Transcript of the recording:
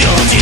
Don't you